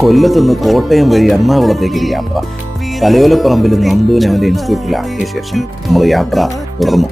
കൊല്ലത്തുനിന്ന് കോട്ടയം വഴി എറണാകുളത്തേക്ക് യാത്ര. തലയോലപ്പറമ്പിൽ നന്ദുവിനെ അവന്റെ ഇൻസ്റ്റിറ്റ്യൂട്ടിലാക്കിയ ശേഷം നമ്മൾ യാത്ര തുടർന്നു.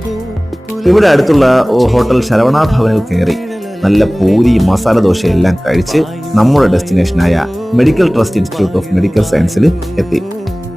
ഇവിടെ അടുത്തുള്ള ഹോട്ടൽ ശരവണ ഭവനിൽ കയറി നല്ല പൂരി മസാല ദോശ എല്ലാം കഴിച്ച് നമ്മുടെ ഡെസ്റ്റിനേഷനായ medical trust institute of medical സയൻസിൽ എത്തി.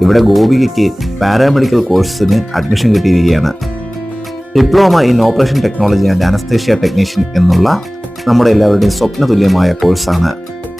ഇവിടെ ഗോപികയ്ക്ക് പാരാമെഡിക്കൽ കോഴ്സിന് അഡ്മിഷൻ കിട്ടിയിരിക്കുകയാണ്. Diploma in operation technology and anaesthesia technician എന്നുള്ള നമ്മുടെ എല്ലാവരുടെയും സ്വപ്ന തുല്യമായ കോഴ്സാണ്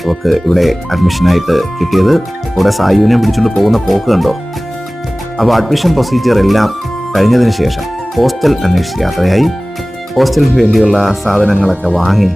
അവർക്ക് ഇവിടെ അഡ്മിഷനായിട്ട് കിട്ടിയത്. ഇവിടെ സായുവിനെ പിടിച്ചുകൊണ്ട് പോകുന്ന പോക്ക് കണ്ടോ? അപ്പോൾ അഡ്മിഷൻ പ്രൊസീജിയർ എല്ലാം കഴിഞ്ഞതിന് ശേഷം ഹോസ്റ്റൽ അന്വേഷിച്ച് യാത്രയായി. ഹോസ്റ്റലിന് വേണ്ടിയുള്ള സാധനങ്ങളൊക്കെ വാങ്ങി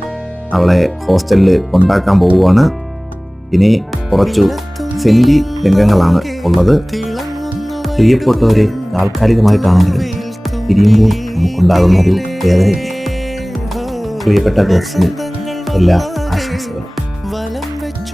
അവളെ ഹോസ്റ്റലിൽ കൊണ്ടാക്കാൻ പോവുകയാണ്. ഇനി കുറച്ചു സെന്റി രംഗങ്ങളാണ് ഉള്ളത്. പ്രിയപ്പെട്ടവരെ താൽക്കാലികമായിട്ടാണെങ്കിലും പിരിയുമ്പോൾ നമുക്കുണ്ടാകുന്ന ഒരു വേദനയില്ലേ? പ്രിയപ്പെട്ട ഡ്രസ്സിന് എല്ലാ ആശംസകളും. வலம் வச்சு